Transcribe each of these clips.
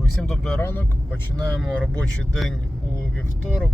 що, усім добрий ранок. Починаємо робочий день у вівторок.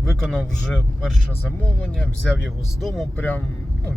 Виконав вже перше замовлення, взяв його з дому, прям ну,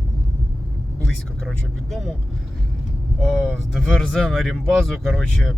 близько коротше, від дому. З ДВРЗ на Рімбазу коротше,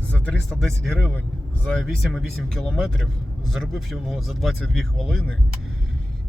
за 310 гривень за 8,8 кілометрів. Зробив його за 22 хвилини.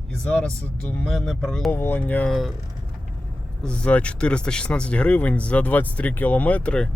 І зараз до мене провелення за 416 гривень за 23 кілометри.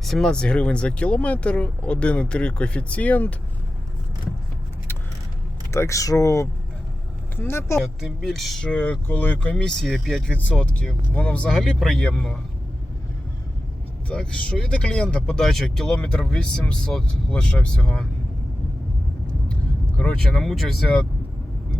17 гривень за кілометр, 1,3 коефіцієнт. Так що не. Тим більше, коли комісія 5%, воно взагалі приємно. Так що і до клієнта подача кілометр 800 лише всього. Коротше, намучився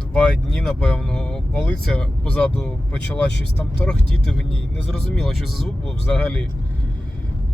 два дні, напевно, полиця позаду почала щось там торохтіти в ній. Не зрозуміло, що за звук був взагалі.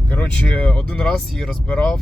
Коротше, один раз її розбирав,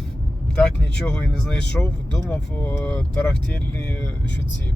так нічого і не знайшов. Думав, о, тарахтєлі, що ці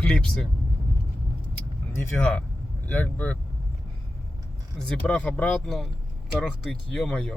кліпси. Ніфіга. Якби зібрав обратно, тарахтить, йо-моє.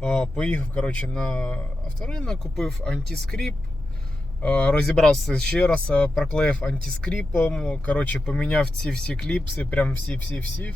О, Поїхав коротше, на авторинок, купив антискріп. Розібрався ще раз, е, проклеїв антискріпом. Коротше, поміняв ці всі кліпси, прям всі-всі-всі.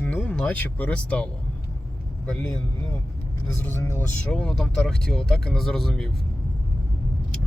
Ну, наче перестало. Блін, ну, не зрозуміло, що воно там тарахтіло, так і не зрозумів.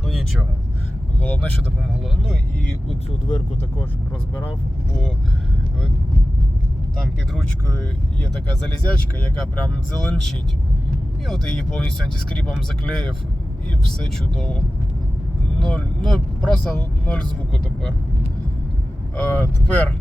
Ну нічого. Головне, що допомогло. Ну і оцю дверку також розбирав, бо е, там під ручкою є така залізячка, яка прям зеленчить. І от її повністю антискріпом заклеїв і все чудово. Ноль, ну просто ноль звуку тепер. Е, тепер,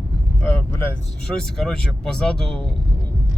блядь, щось коротше, позаду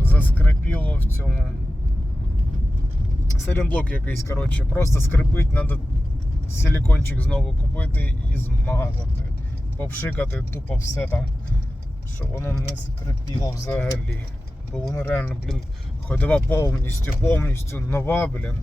заскрипіло в цьому. Селенблок якийсь, коротше, просто скрипить, треба силікончик знову купити і змазати. Попшикати тупо все там, щоб воно не скрипіло взагалі. Бо воно реально, блін, ходова повністю, повністю нова, блін.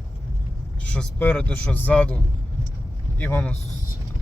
Що спереду, що ззаду. І воно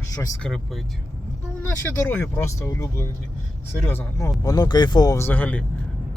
щось скрипить. Ну, наші дороги просто улюблені. Серйозно, ну воно кайфово взагалі.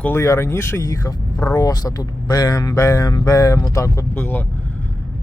Коли я раніше їхав, просто тут бем-бем-бем, отак от було.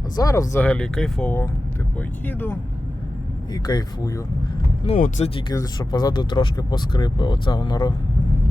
А зараз взагалі кайфово. Типу, їду і кайфую. Ну, це тільки що позаду трошки поскрипи. Оце воно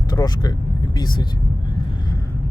трошки бісить.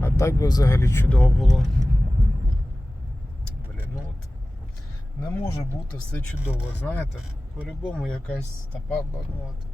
А так би взагалі чудово було. Блін, ну от. Не може бути все чудово, знаєте? По-любому якась тапа ну, от,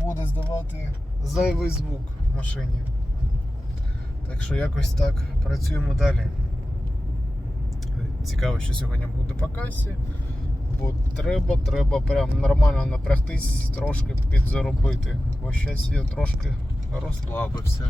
буде здавати зайвий звук в машині. Так що якось так працюємо далі. Цікаво, що сьогодні буде по касі. Бо треба, треба прям нормально напрягтись, трошки підзаробити. Бо щось я трошки розслабився.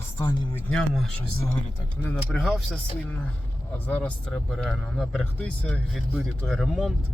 Останніми днями щось взагалі так не напрягався сильно, а зараз треба реально напрягтися, відбити той ремонт.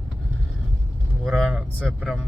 Це прям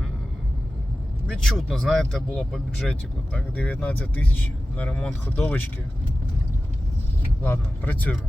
відчутно, знаєте, було по бюджетіку. Так, 19 тисяч на ремонт ходовочки. Ладно, працюємо.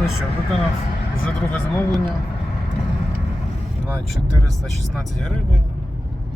Ну що, виконав вже друге замовлення на 416 гривень.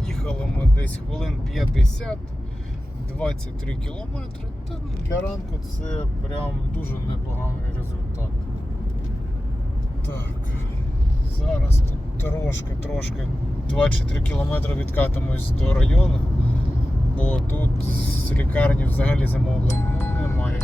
Їхали ми десь хвилин 50. 23 кілометри. Та ну, для ранку це прям дуже непоганий результат. Так. Зараз тут трошки, трошки 2-3 кілометри відкатимось до району, бо тут з лікарні взагалі замовлень ну, немає.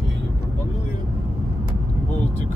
Фігню пропонує. Болтик.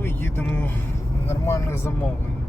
Ми їдемо нормальних замовлень.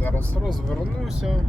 Зараз розвернуся.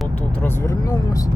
Отут розвернемось.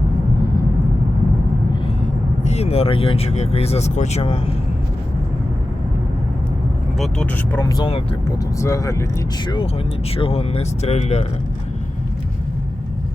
І на райончик який заскочимо. Бо тут же ж промзона, типу, тут взагалі нічого, нічого не стріляє.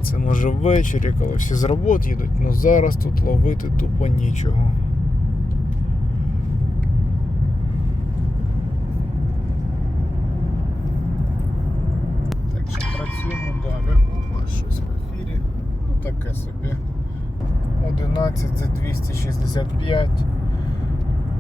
Це може ввечері, коли всі з робот їдуть, але зараз тут ловити тупо нічого. Так що працюємо далі. Опа, щось в ефірі. Ну таке собі. 11 за 265.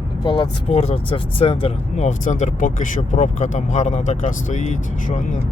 Ну, Палац спорту це в центр. Ну, а в центр поки що пробка там гарна така стоїть, що ну.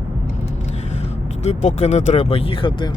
Туди поки не треба їхати.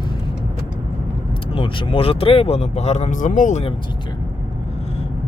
Ну, чи може треба, ну по гарним замовленням тільки.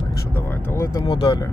Так що давайте, летимо далі.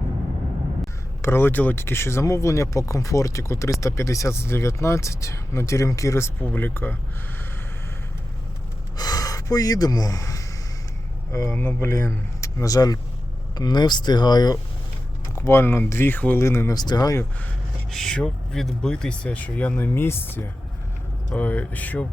Прилетіло тільки що замовлення по комфортіку 350 з 19 на Теремки Республіка. Поїдемо. Е, Ну, блін, на жаль, не встигаю. Буквально 2 хвилини не встигаю, щоб відбитися, що я на місці. Е, Щоб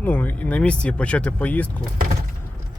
ну, і на місці почати поїздку.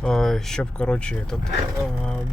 е, Щоб, коротше, тут,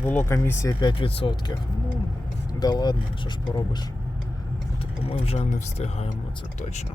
було комісія 5%. Ну, да ладно, що ж поробиш. Типу ми вже не встигаємо, це точно.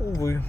Уви.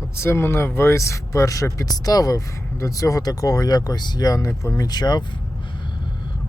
Оце мене Вейс вперше підставив. До цього такого якось я не помічав.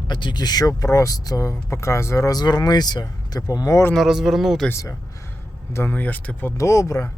А тільки що просто показує розвернися. Типу, можна розвернутися. Да ну я ж типу добре.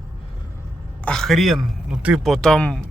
А хрен, ну типу, там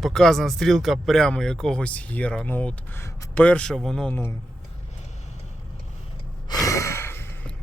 показана стрілка прямо якогось хіра. Ну от вперше воно, ну.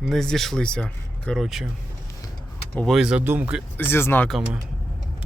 Не зійшлися, коротше. Обої задумки зі знаками.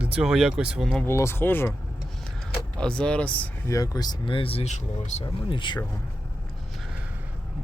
До цього якось воно було схоже, а зараз якось не зійшлося. Ну нічого.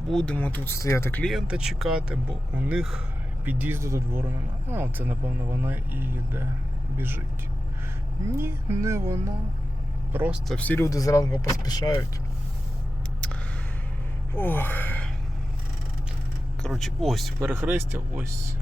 Будемо тут стояти клієнта чекати, бо у них під'їзду до двору немає. А, це напевно вона і йде, біжить. Ні, не вона. Просто всі люди зранку поспішають. Ох. Коротше, ось перехрестя, ось.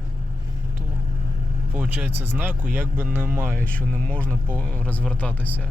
Получається, знаку якби немає, що не можна розвертатися.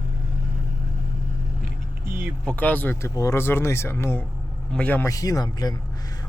І, показує, типу, розвернися. Ну, моя махіна, блін,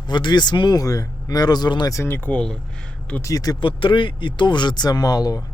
в дві смуги не розвернеться ніколи. Тут є типу три, і то вже це мало.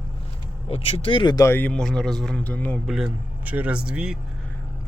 От чотири, да, її можна розвернути, ну, блін, через дві,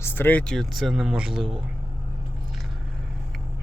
з третьою це неможливо.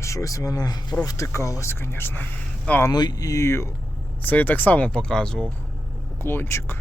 Щось воно провтикалось, звісно. А, ну і це і так само показував уклончик.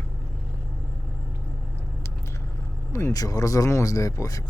Ну нічого, розвернулось, де пофіг.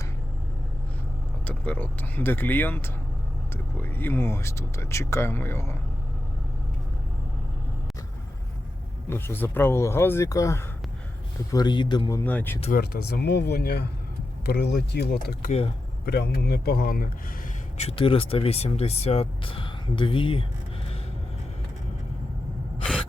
А тепер от де клієнт, типу, і ми ось тут чекаємо його. Ну що, заправили газика. Тепер їдемо на четверте замовлення. Прилетіло таке прям ну, непогане. 482.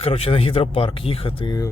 Коротше, на гідропарк їхати.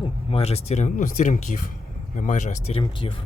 Ну, майже з Терем... ну, з Не майже, а з.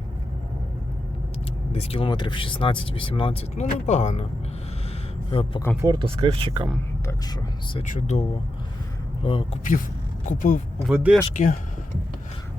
Десь кілометрів 16-18. Ну, непогано. Е, По комфорту з кривчиком. Так що все чудово. Е, Купив, купив ВДшки.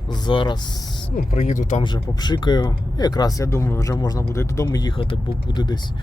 Зараз ну, приїду там вже попшикаю. Якраз я думаю, вже можна буде додому їхати, бо буде десь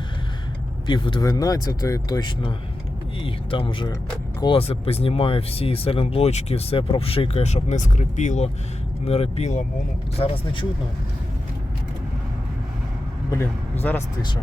пів дванадцятої точно. І там вже колеса познімаю, всі селенблочки, все пропшикаю, щоб не скрипіло, не репіло. Ну, зараз не чутно. Блін, зараз тиша.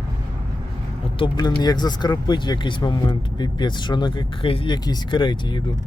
А то, блін, як заскрипить в якийсь момент, піпець, що на якійсь кареті їду.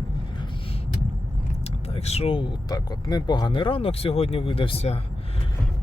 Так що так от непоганий ранок сьогодні видався.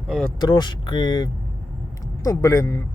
Е, Трошки. Ну, блін,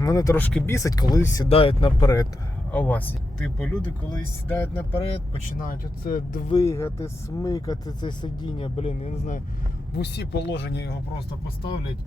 мене трошки бісить, коли сідають наперед. А у вас? Типу, люди, коли сідають наперед, починають оце двигати, смикати це сидіння, блін, я не знаю. В усі положення його просто поставлять.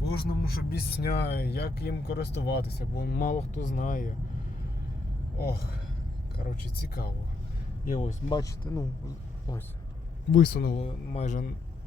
Кожному ж об'ясняю, як їм користуватися, бо мало хто знає. Ох, коротше, цікаво. І ось, бачите, ну, ось. Висунули майже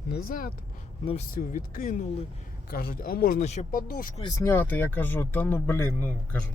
назад, на всю відкинули. Кажуть, а можна ще подушку зняти? Я кажу, та ну блін, ну кажу,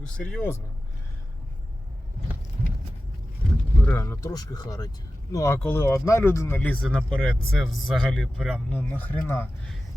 ну серйозно? Реально, трошки харить. Ну, а коли одна людина лізе наперед, це взагалі прям ну нахрена.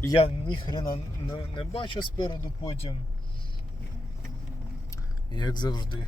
Я ніхрена не, не бачу спереду потім. Як завжди.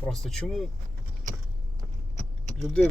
Просто чому люди,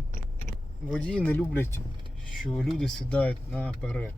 водії не люблять, що люди сідають наперед.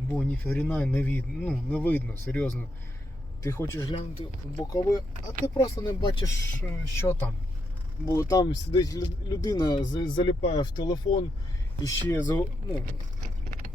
Бо ніхрена не видно, ну, не видно, серйозно. Ти хочеш глянути в бокове, а ти просто не бачиш, е, що там. Бо там сидить людина, заліпає в телефон і ще ну,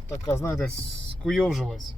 така, знаєте, скуйовжилась.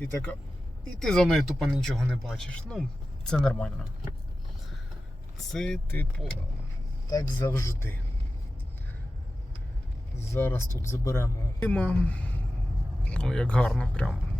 І така. І ти за нею тупо нічого не бачиш. Ну, це нормально. Це типу. так завжди. Зараз тут заберемо. Ну, як гарно прям.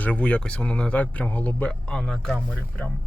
Живу якось воно не так прям голубе, а на камері прям.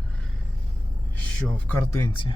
Що в картинці.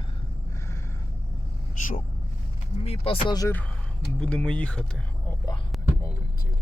Що? Мій пасажир. Будемо їхати. Опа, полетів.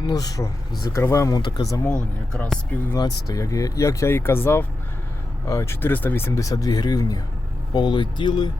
Ну що, закриваємо таке замовлення, якраз з пів 12, як я, як я і казав, е, 482 гривні полетіли.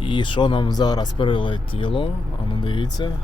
І що нам зараз прилетіло? А ну дивіться.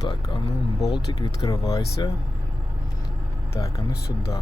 Так, а ну болтик, відкривайся. Так, а ну сюди.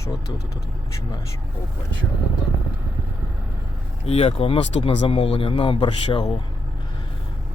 Що ти тут, починаєш? Опа, чого так от. І як вам наступне замовлення на борщагу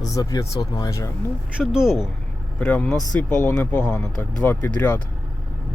за 500 майже? Ну, чудово. Прям насипало непогано, так, два підряд.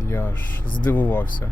Я ж здивувався.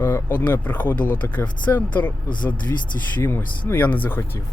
Е, Одне приходило таке в центр за 200 чимось. Ну, я не захотів.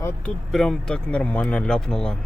А тут прям так нормально ляпнуло.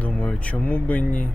Думаю, чому би ні.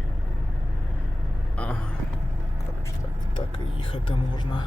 А, коротше, так, так і їхати можна.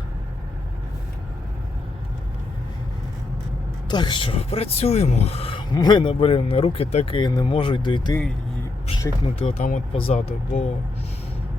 Так що, працюємо. У мене, блін, руки так і не можуть дойти і пшикнути отам от позаду, бо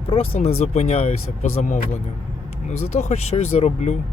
просто не зупиняюся по замовленню. Ну зато хоч щось зароблю,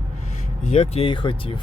як я і хотів.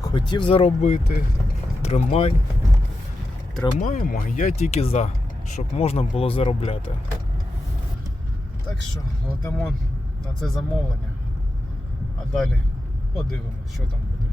Хотів заробити, тримай. Тримаємо, я тільки за, щоб можна було заробляти. Так що, летимо на це замовлення. А далі подивимось, що там буде.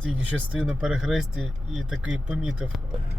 Тільки стою на перехресті і такий помітив.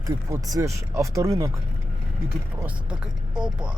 Типу, це ж авторинок. І тут просто такий опа.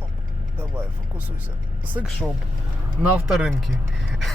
Оп, давай, фокусуйся. Секшоп на авторинки.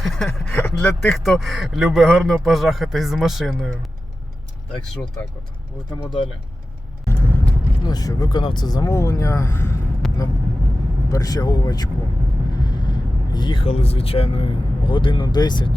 Для тих, хто любить гарно пожахатись з машиною. Так що так от. Летимо далі. Ну що, виконав це замовлення на Берщаговочку. Їхали, звичайно, годину 10.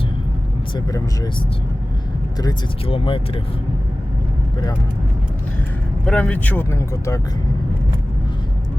Це прям жесть. 30 кілометрів. Прям. Прям відчутненько так.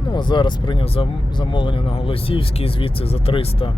Ну, а зараз прийняв замовлення на Голосіївський звідси за 300.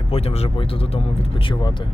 І потім вже пойду додому відпочивати.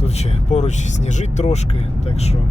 Тут ще поруч сніжить трошки, так що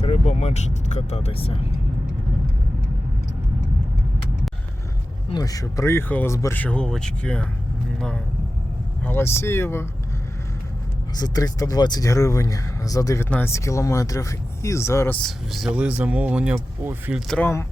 треба менше тут кататися. Ну що, приїхали з Борщаговочки на Голосієва за 320 гривень за 19 кілометрів. І зараз взяли замовлення по фільтрам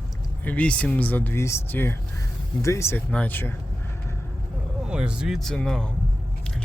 8 за 210, наче. Ну і звідси на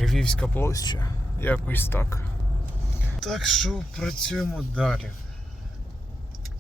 Львівська площа. Якось так. Так що працюємо далі.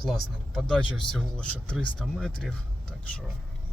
Класно, подача всього лише 300 метрів, так що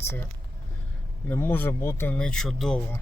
це не може бути не чудово.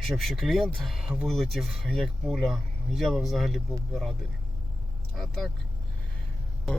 Щоб ще клієнт вилетів як пуля, я би взагалі був би радий. А так, е,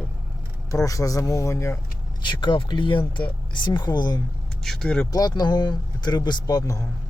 прошле замовлення чекав клієнта 7 хвилин, 4 платного і 3 безплатного.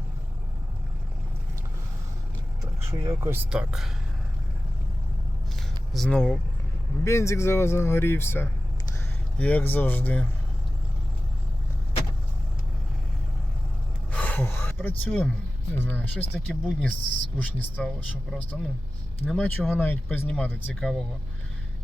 Що якось так. Знову бензик загорівся, як завжди. Фух, працюємо. Не знаю, щось такі будні скучні стало, що просто ну, нема чого навіть познімати цікавого.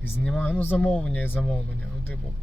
І знімаю, ну замовлення і замовлення. Ну, типу,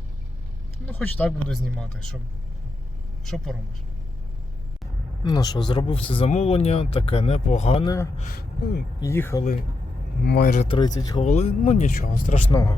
ну хоч так буду знімати, що, що поробиш. Ну що, зробив це замовлення, таке непогане. Ну, їхали майже 30 хвилин, ну нічого страшного.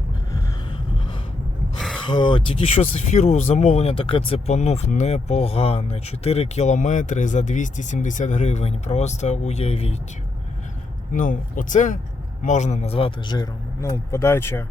Тільки що з ефіру замовлення таке цепанув непогане. 4 кілометри за 270 гривень. Просто уявіть. Ну, оце можна назвати жиром. Ну, подача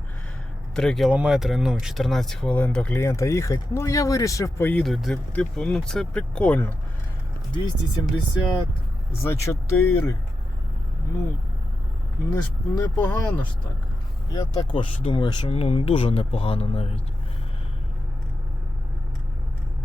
3 кілометри, ну, 14 хвилин до клієнта їхати. Ну, я вирішив, поїду. Типу, ну це прикольно. 270 за 4. Ну, не непогано ж так. Я також думаю, що ну, дуже непогано навіть.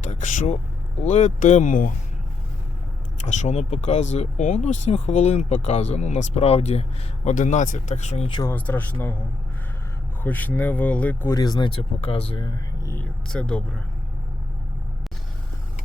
Так що летимо. А що воно показує? О, ну 7 хвилин показує. Ну насправді 11, так що нічого страшного. Хоч невелику різницю показує. І це добре.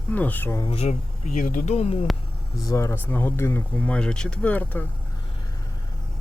Ну що, вже їду додому. Зараз на годиннику майже четверта.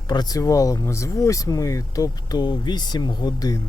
Працювали ми з 8, тобто 8 годин.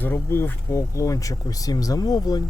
Зробив по уклончику 7 замовлень.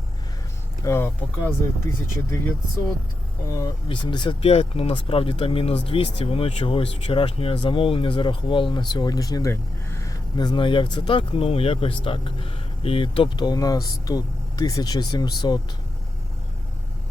Е, Показує 1985, ну насправді там мінус 200, воно чогось вчорашнє замовлення зарахувало на сьогоднішній день. Не знаю, як це так, ну якось так. І тобто у нас тут 1700.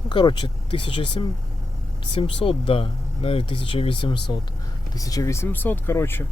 Ну, коротше, 1700, да, навіть 1800. 1800, коротше.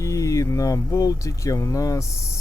І на Болтике у нас.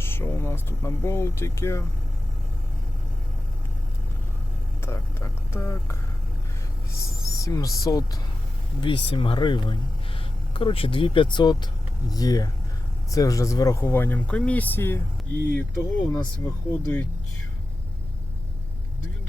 Що у нас тут на Болтике? Так, так, так. 708 гривень. Коротше, 2500 є. Це вже з вирахуванням комісії. І того у нас виходить дві-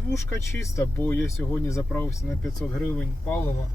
двушка чиста, бо я сьогодні заправився на 500 гривень палива.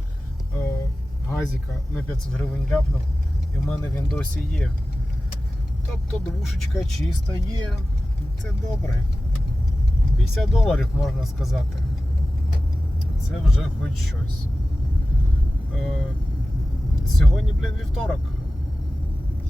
Е, газіка на 500 гривень ляпнув. І в мене він досі є. Тобто двушечка чиста є. Це добре. 50 доларів можна сказати. Це вже хоч щось. Е, сьогодні, блін, вівторок.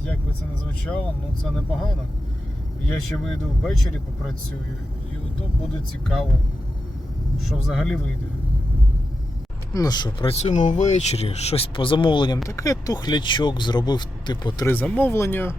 Як би це не звучало, ну це непогано. Я ще вийду ввечері, попрацюю, і ото буде цікаво, що взагалі вийде. Ну що, працюємо ввечері, щось по замовленням. Таке тухлячок зробив, типу, три замовлення.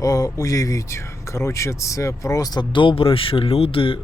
О, уявіть, коротше, це просто добре, що люди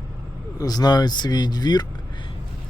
знають свій двір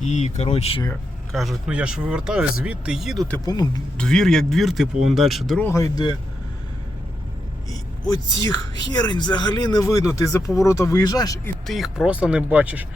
і, коротше, кажуть, ну я ж вивертаю звідти, їду, типу, ну, двір як двір, типу, вон далі дорога йде. І оцих херень взагалі не видно. Ти за поворота виїжджаєш і ти їх просто не бачиш.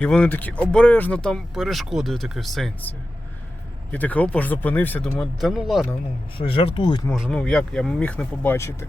І вони такі обережно там перешкодою таке в сенсі. І таке опа ж зупинився, думаю, та ну ладно, ну щось жартують може, ну як я міг не побачити.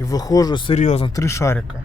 І виходжу серйозно, три шарика.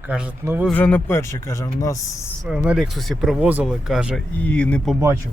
Каже, ну ви вже не перший, каже, нас на Лексусі привозили, каже, і не побачив.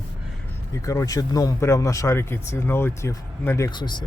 І коротше дном прямо на шарики ці налетів на Лексусі.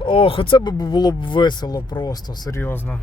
Ох, оце б було б весело просто, серйозно.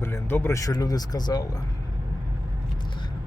Блін, добре, що люди сказали.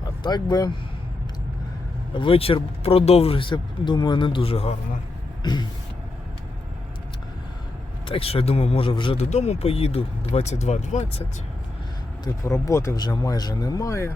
А так би вечір продовжився, думаю, не дуже гарно. Так що я думаю, може вже додому поїду 22.20. Типу роботи вже майже немає.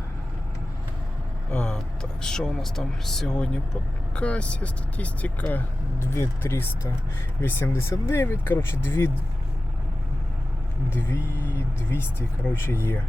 А, так, що у нас там сьогодні по касі? Статистика 2389, коротше, 2 200, коротше, є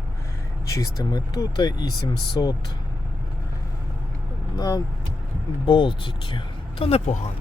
чистими тут і 700 на Болтики. Та непогано.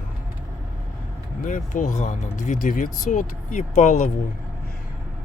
Непогано. 2900 і паливо.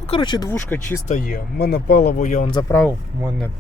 Ну, коротше, двушка чиста є. У мене паливо я он заправив, у мене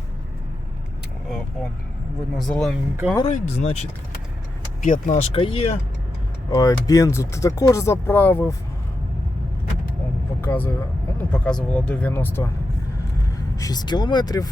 он, видно, зелененька горить, значить п'ятнашка є. Бензу ти також заправив. Он показує, ну, показувало 96 кілометрів.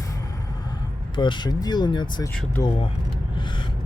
Перше ділення, це чудово.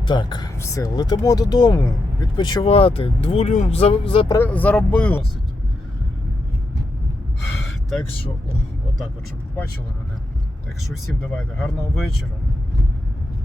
Так, все, летимо додому, відпочивати. Двулю за, запра- заробили. Так що, о, отак от, щоб бачили мене. Так що всім давайте гарного вечора,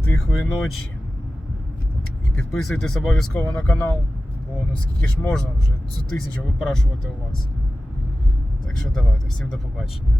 тихої ночі. І підписуйтесь обов'язково на канал, бо ну скільки ж можна вже цю тисячу випрашувати у вас. Так що давайте, всім до побачення.